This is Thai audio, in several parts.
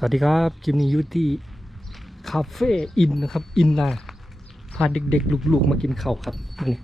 สวัสดีครับจิมนี้อยู่ที่คาเฟ่อินนะครับ อินนาพาเด็กๆ ลูกๆ มากินข้าวครับนี่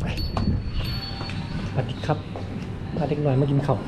ไปสวัสดีครับพาเด็กหน่อยมากินข้าว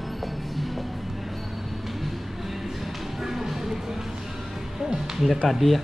โอ้บรรยากาศดีอะ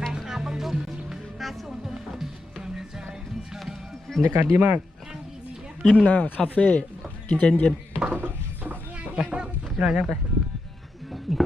ไปหาบังดุกหาสุ่มผมบรรยากาศดีมาก อินนาคาเฟ่กินใจเย็นๆไปพี่นายย่างไปอืม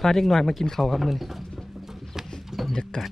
พาเด็กหน่อยมากินข้าวครับนี่บรรยากาศ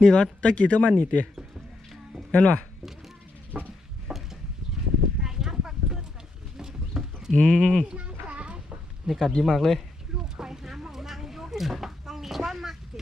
นี่วะตะกี้เท่ามันนี่เตี๋ยนั่นวะแต่ยับกันขึ้นกับอืมที่นั่งซ้ายบรรยากาศดีมากเลยลูกคอยหาหมองนั่งอยู่ตรงนี้ว่ามักสิ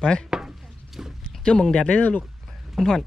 ไป เจ้ามองแดดได้เลยลูกมันห่อน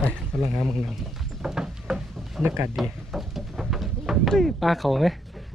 ไปกำลังหามองนังบรรยากาศดีเฮ้ยปลาเขาไหม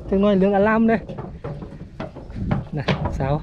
จังน้อยเหลืองอลามเลยนะสาว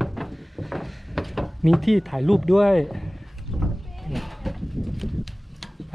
มีที่ถ่ายรูปด้วย ไป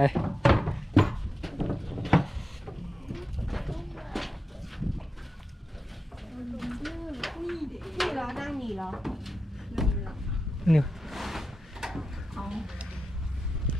นี่เหรอนั่งนี่เหรอ นี่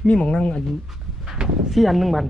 มีหมองนั่งอันสี่อันหนึ่งบัน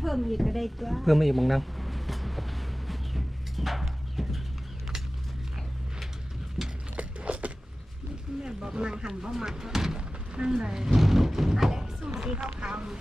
เพิ่มอีกก็ได้ตัวเพื่อมาอีกหมองนั่งแม่บอกนั่งหันบ่มักนั่งไหนอันนี้สุ่มที่ขาวๆนี่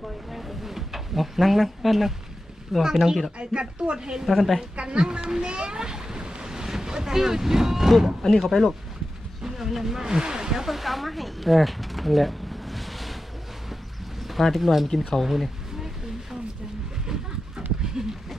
คอยนั่งกับนี่เอานั่งนั่งนั่งนั่งเออไปนั่งที่ละ ไอ้กัดตรวจเห็นนั่งกันไป กันนั่งน้ำแน่ว่าแต่หาพูดอันนี้เขาไปลูก เงินนั้นมาเดี๋ยวเพิ่นก็เอามาให้อีกเออนั่นแหละพาเด็กหน่อยมากินเขาพวกนี้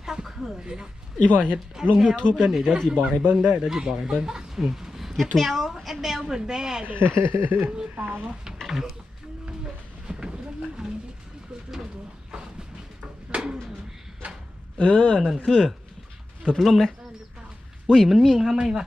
ถ้าเขินเนาะอีพอเฮ็ดลง YouTube เด้อนี่เดี๋ยวสิบอกให้เบิ่งเด้อเดี๋ยวสิบอกให้เบิ่งอืม แอดเบ YouTube ลแอดเบลเหมือนแบ่เลยมีตาบ่เออ นั่นคือเปิดพัดลมเลยอุ้ย มันมีทำไมวะ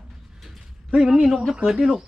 เฮ้ย มันมีนกจะเปิดดิลูก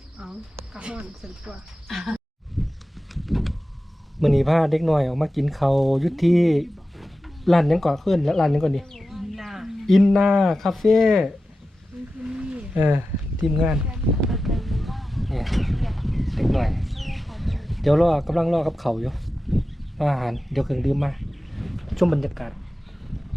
กระห้อนสันตัวมื่อนี้พาเด็กน้อยออกมากินเขาวอยุที่ร้านหยังก่อนขึ้นแล้วร้านหยังก่อนดิหน้าอินนาคาเฟ่เออทีมงานเนี่ยเด็กหน่อย เดี๋ยวรอกำลังรอกับเขาวอยู่อาหาร เดี๋ยวเครื่องดื่มมาชมบรรยากาศ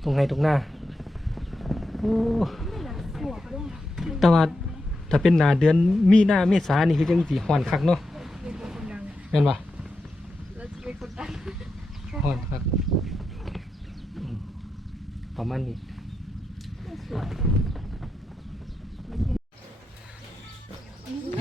ตรงไหนตรงหน้าโอ้แต่ว่า ถ้าเป็นหนาเดือนมีหน้าเมษานี่คือจังสีหอนคักเนาะแม่นปะหอนคักประมาณนี้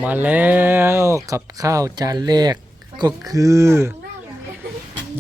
มาแล้วกับข้าวจานแรกก็คือ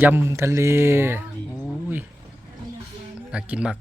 ยำทะเลอุ้ยน่ากินมาก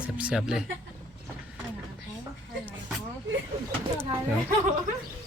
เสียบๆเลยเอา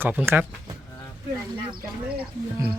ขอบคุณครับอืม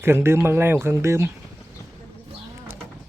เครื่องดื่มมาแล้วเครื่องดื่ม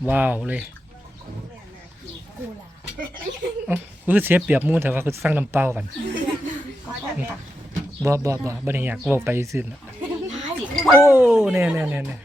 ว้าวเลยเอ้ากูคือเสียเปรียบหมูแต่ว่ากูสั่งน้ำเปล่ากันบ่บ่บ่บ่ได้อยากเว้าไปซื่อน่ะโอ้แน่แน่แน่แน่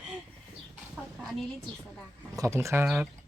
อันนี้ลิจิสดาค่ะขอบคุณครับ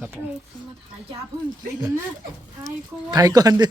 ครับผมมาถ่ายยาพึ่งกินนะถ่ายกูถ่ายก่อนเด้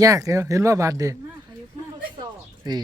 อยากเนาะเห็นว่าบาดเด้หน้าเขายกมาสอบสิ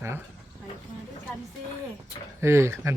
เอ้าไปมาด้วยกันสิเออนั่น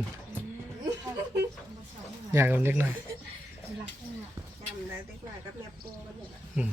อยากกับเล็กหน่อยจำได้เด็กหน่อยกับแม่ปูกันเนี่ยอืม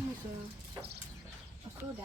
เอาข้าวด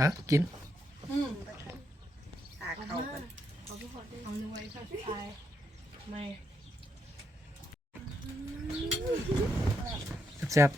ฮะกินำอืมไปเถอะตาเขากันเอาหน่วยค่ะไปไม่ แซ่บ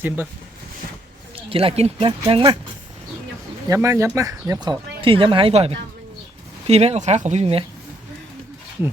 ซิมเบิ่งกินละกินนะยังมายับมายับมายับเขาพี่ยับมาให้พ่อยไปพี่ไหมเอาขาของพี่ไหมอืม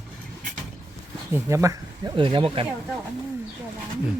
นี่ยับมาเออยับมากันเดี๋ยวเจ้าอันนี้เดี๋ยวร้าน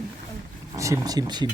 ชิมชิมชิม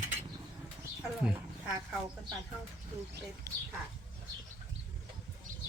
ขาเขาเป็นปานเท่าดูเป็ดค่ะ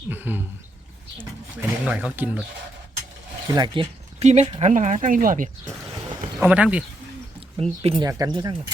อื้อหือให้เด็กหน่อยเขากินหมดกินอะไรกิน พี่ไหมหันมาหาทั้งดีกว่าพี่ เอามาทั้งพี่ มันปิงอยากกันด้วยทั้งนั้น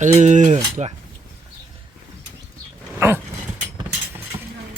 เออตัวเอา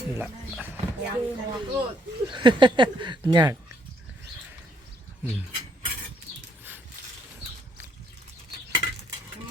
นั่นละยางทะเลโอ้ยากอืม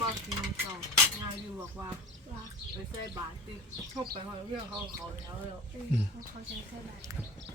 มากินต่องานอยู่บอกว่าไปใส่บาตรติชอบไปหาเรื่องเขาเขาแล้วแล้วอืมเขาใช้ใช่ไหม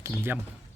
กินยำ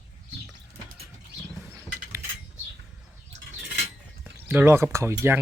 เดี๋ยวรอกับเขาวอีกอย่าง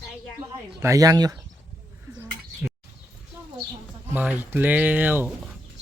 ใช้ยางไม่หลายอย่างอยู่ต้องหัวของสักมาอีกแล้ว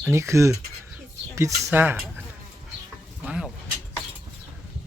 อันนี้คือพิซซ่า ว้าว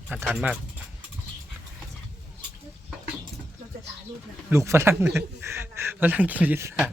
น่าทานมากเราจะถ่ายรูปนะลูกฝรั่งเลยฝรั่งกินพิซซ่า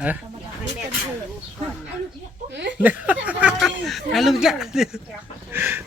เอะให้แม่ถ่ายรูปก่อนนะอะลูกจ้ะ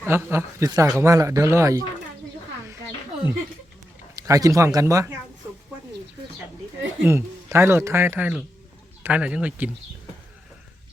เอาเอาพิซซ่าเขามาแล้วเดี๋ยวรออีก กันถ่ายกินพร้อมกันบ่แค่สุกก้นคือกันดิอืมท้ายโหลดท้ายท้ายโหลดท้ายหลังยังเคยกิน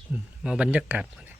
อืมมาบรรยากาศมาเนี่ย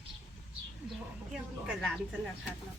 เที่ยวกับร้านสนับสนุน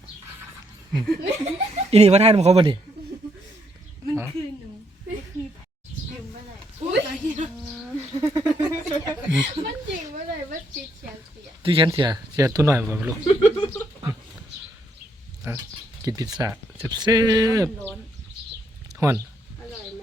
อีนี่ว่าท้ายมันเขาบ่นี่มันคือหนูถึงเมื่อไหร่อุ้ยมันจริงเมื่อไหร่มันจิตเขียนเสียที่ฉันเสียเสียตัวหน่อยบ่ลูกอะ กินพิซซ่าเซ็บร้อนๆห่อนอร่อยไหม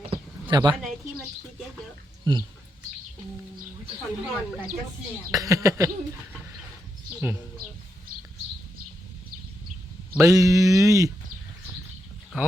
จ้าปะอันไหนที่มันคิดเยอะอืม ๆห่อนๆแล้วจะเสียบอืม บื้ยเอา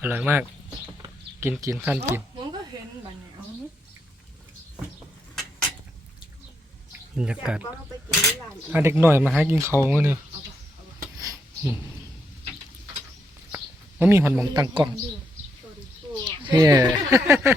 อร่อยมาก กินกินท่านกินมันก็เห็นบันเนี่ยเอาบรรยากาศก็เอาไปกินที่ร้านอีกพาเด็กหน่อยมาหากินเขาวเนี่ยอืม มันมีหอนหมองตั้งกล้องเนี่ย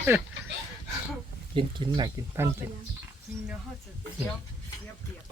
เฮ้กินกินหน่อยกินท่านกินกินแล้วเขาจะเสียบเสียบเปียก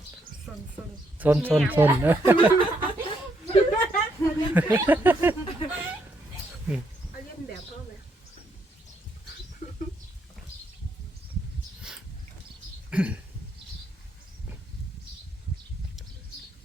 ซนซนซนซนซนเนอะเอาเล่นแบบเขาไหม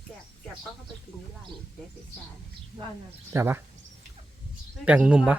แสบแสบก็เข้าไปกินที่ร้านอีก เดี๋ยวสิสารร้านนั้นจับปะแป้งนุ่มปะ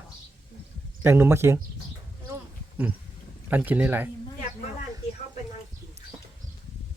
แตงนุ่มมะเขียงนุ่มปันกินได้หลายแสบก็ร้านที่เขาไปนั่งกิน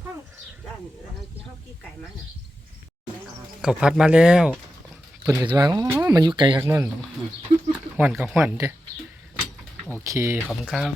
ห้องร้านร้านที่เขากี้ไก่มาน่ะเขาพัดมาแล้วเพิ่นก็จะว่าอ๋อมันอยู่ไกลคักนั่นหวันกับหวันเด้โอเคขอบคุณครับ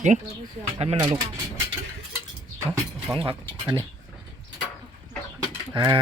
เขียงพัดมันเอาลูกเอาของครับอันนี้ อ่า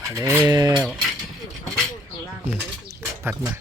มาแล้วเอาลูกของเราเลยสิเชื่อพัดมา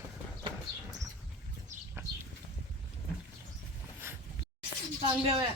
ฟังเดียวแหละ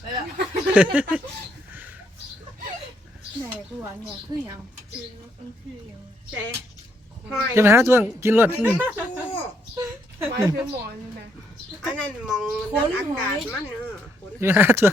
ไปละไหนกูหวานเนี่ยคือหยังมันคือยังเจ๊หอยจะไปหาตัวงกินรถอืมสู้ไม่คือหมอนี่นะอันนั้นมองนั่นอากาศมันเนอะฝนจะไปหาตัวง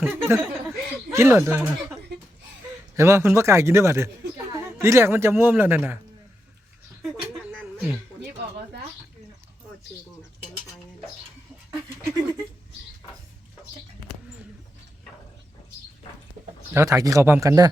กินรถเด้อ เห็นป่ะมันประกล้าศกินได้ป่ะเด้อทีแรกมันจะม่วมแล้วนั่นน่ะฝนนั่นนั่นอืมฝนยิบออกแล้วซะโคตรถึงนะฝนไปนั่นน่ะแล้วถ่ายกินข้าวพร้อมกันเด้อ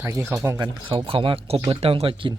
ถ่ายกินข้าวพร้อมกัน เขาเขามาครบเบิร์ดต้องก็กิน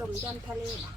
ต้มยำทะเลว่ะ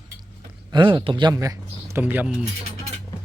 เออ ต้มยำไหมต้มย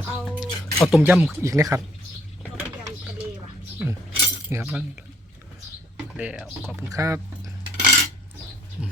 เอาำเอาต้มยำอีกนะครับ ต้มยำทะเลว่ะนี่ครับ แล้วขอบคุณครับอืม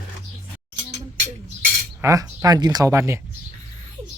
อะป้านกินข้าวบันเนี่ย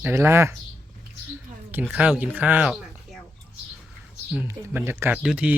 ในเวลา กินข้าวกินข้าวหมากแก้วอืมบรรยากาศอยู่ที่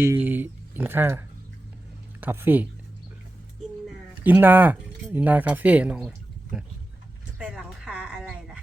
อินค่าคาเฟ่อินนาอินนา อินนาคาเฟ่น้องไปหลังคาอะไรล่ะ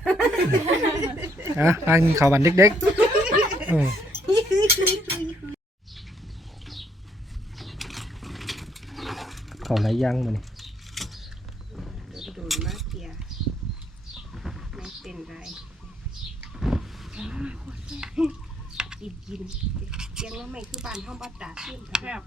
อะป้านกินข้าวบันเด็กๆ อืมข้าวไรย่างมาเนี่ยโดนๆมากเกียร์ไม่เป็นไรกินกินเกียงว่าไม่คือบ้านห้องบ้านตาขึ้นแซ่บ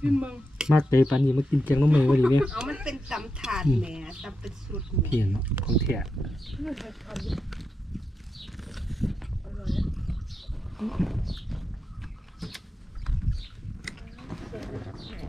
ขึ้นมึงมากเลยปานนี้มากินแกงน้ำมันวันนี้เนี่ยเอามันเป็นตำถาดแหมตำเป็นสูตรแหมเพียนเนาะของเทีย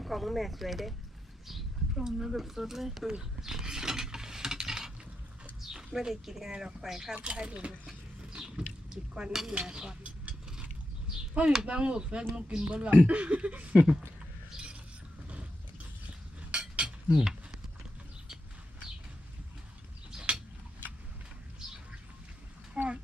ของแม่สวยเด้ ลงมาแบบสดเลยมไม่ได้กินไงหรอกไปข้ามจะให้ดูนะกินก้อนน้ำหนาก่อนพ่ออยู่บ้างหมดเฟสมากินบนหลังอืม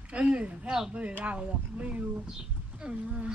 แล้หนึ่งแค่เอาไปเราหรอกไม่รู้ อืม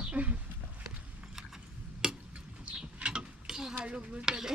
ถ้ายรูปมันจะได้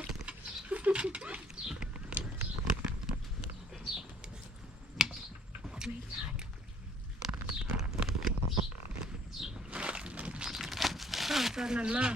ตอนนั้นมาก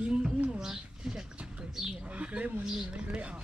ยิ้มอู้หัวที่จะเปิดอันนี้เอาก็เลยหมุนหนีไม่ก็เลยออก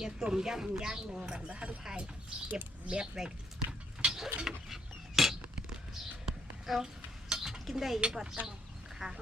อย่าต้มยำย่างหนึ่ง บันบะทันไทยเก็บแบบไรเอากินได้อยี่กว่าตังค้าง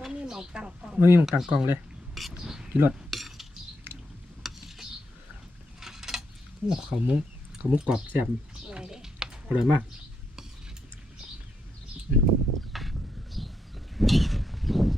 ว่ามีหมองตังกล้องไม่มีหมันกลางกล่องเลยกินรสโอ้ข้าวมุกข้าวมุกกรอบแซ่บหน่อยเด้อร่อยมาก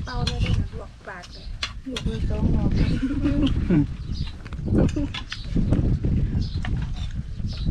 เป้าไม่ได้ลวกปากเลยอยู่เบอร์สองหอม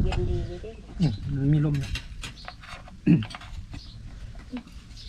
เย็นดีเลยเด้อืมมันมีลมนะ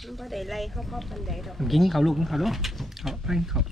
มันก็ได้ไล่เข้าเข้าปันไดดอกกินข้าวลูกกินข้าวลูกข้าวไปกินข้าว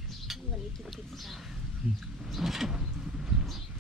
วันนี้กินพิซซ่า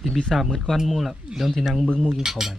กินพิซซ่ามื้อก้อนหมู่แล้วเดี๋ยวสินั่งเบิ่งหมู่กินข้าวบัด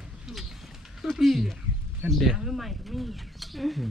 พี่นั่นเด้อน้ำใหม่ก็มี อืม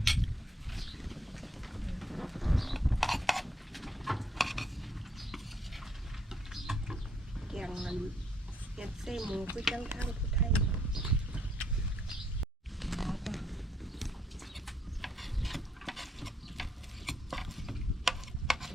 แกงมันเก็ดเส้หมูคือจังทั้งผู้ไทย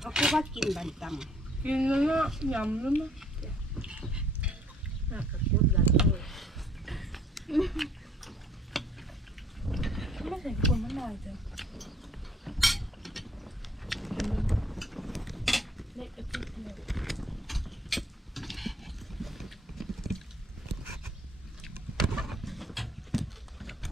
เขาคือว่ากินบันตำกินแล้วเนาะยำแล้วมั้งน่าจะกดดันเลย ไม่ใส่คนมันหน่อยจ้ะเล็กกระติกเดียว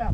แต่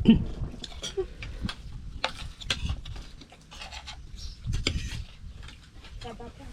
บ้าบ้า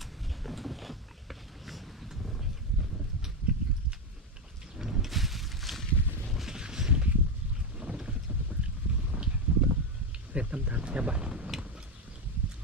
เสร็จตำถามแซ่บบัด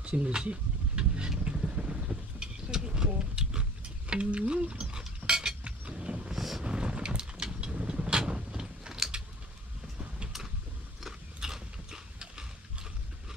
ชิมดูสิ คือพี่โค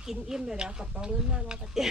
กินอิ่มเลยแล้วกระเป๋าเงินมากว่าปะเจ๊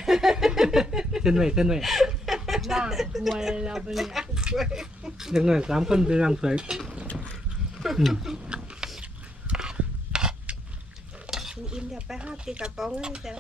เส้นไว้เส้นไว้ล่างหวยเราไปเลยเด็กหน่อยสามคนไปรำสวยอืมกินอิ่มเดี๋ยวไปห้าตีกระเป๋าเงินจะ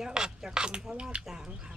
อย่าออกจากกลุ่มเพราะว่าจางค่ะ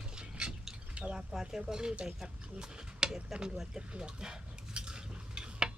เพราะว่าพอเที่ยวก็มีไปกับขี่เดี๋ยวตำรวจจะตรวจ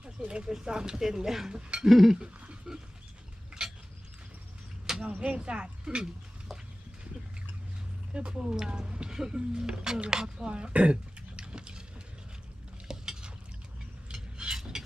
ก็สิได้ไปซ้อมเต้นเนี่ยลองเพลงศาสตร์คือปูว่าเออรับพอแล้ว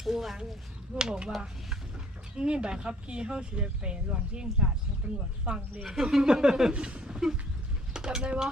ผู้วางเลยก็บอกว่านี่แบบขับขี่เข้าสิได้ไปลองเพลงศาสตร์ให้ตำรวจฟังเลยจำ ได้ปะ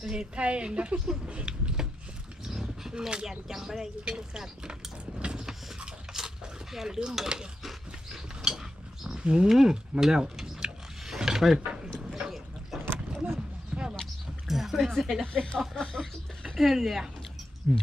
ประเทศไทยเองนะแม่ยันจำไม่ได้อยุ่เรื่องสัตว์ยันลืมหมดเลยอืมมาแล้ว ไปแค่ว่าไม่ใส่แล้วไปเอาเห็นเลยอะอืม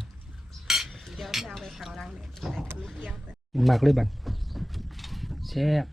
เดี๋ยวเอาไปข้างล่างเนี่ยใส่ขมิ้นเกี๊ยวกันหมักเลยบันแซ่บ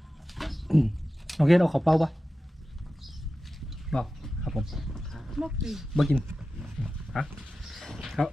อืมโอเคเอาขอเป้าปะ บอกครับผมมกปีบ่กินฮะครับ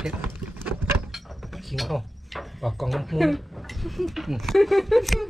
เฮ็ดขิงเขาออกกล่องน้ำมูน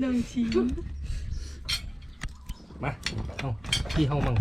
หนึ่งชิ้นมาเอาพี่เฮามั่ง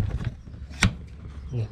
นี่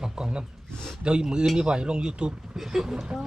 ออกกล่องน้ำเดี๋ยวมืออื่นนี่ไว้ลง YouTube ก็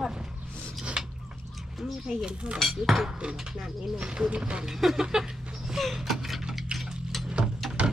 มีใครเห็นเท่าไหร่ยุติตัวนั่นนี่นึ่งขึ้นก่อน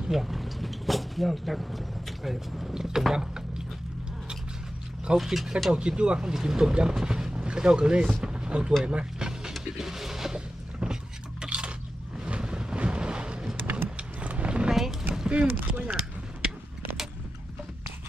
เนี่ยย่างจากไอ้ต้มยำเขาคิดเขาเจ้าคิดด้วยว่าเขาจะกินต้มยำเขาเจ้าก็เลยเอาถ้วยมา ทำไม อืม มันหนัก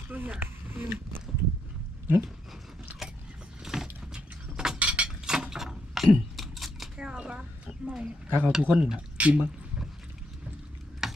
มันหนัก หึ แค่เอาปะ ไม่ ถ้าเขาทุกคนน่ะกินมั้ง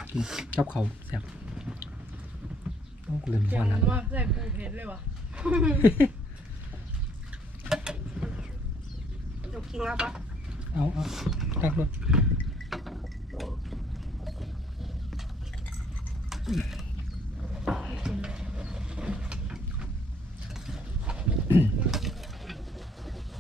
กินกับเขาวแซ่บต้องกูเล่นเสียว่างนั้นว่าใส่ปูเผ็ดเลยวะลูกคิงเอาปะเอาเอาตักเลย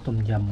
ต้มยำ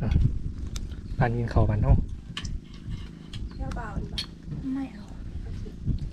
อะปานกินข้าวปานเนาะแค่เบาอันปะไม่เอา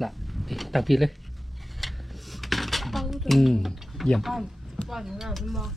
น่ะนี่ตั้งพีเลยเอาตัวอืม เยี่ยม ป้อนป้อนของเราคุณบอก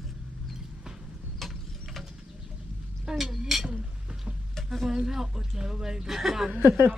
เออไม่ถูกถ้าคนไม่เอาอดใจไปดูดาว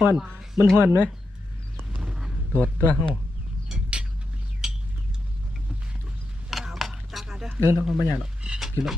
ฮ้อน มันห้อนไหมตรวจตัวเฮาแค่เอาปะตากาเด้อเดินต้องไม่ยากหรอกกินแล้ว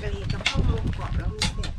กะหรี่กับข้าวหมูกร อบแล้วมีเด็ด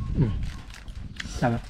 จับแล้ว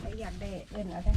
แต่อยากได้เอื่นเอาได้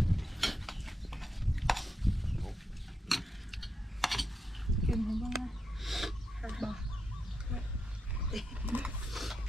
กินผมบ้างนะ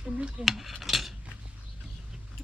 เป็นไม่เป็น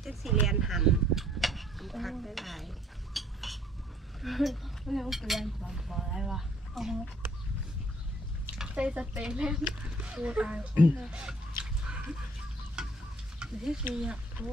จะสีเรียนหันพักได้หลายไม่ใช่ว่าเป็นสอนขออะไรวะอ๋อใส่สเต็กแม่กูตาย ที่สี่อะโอ้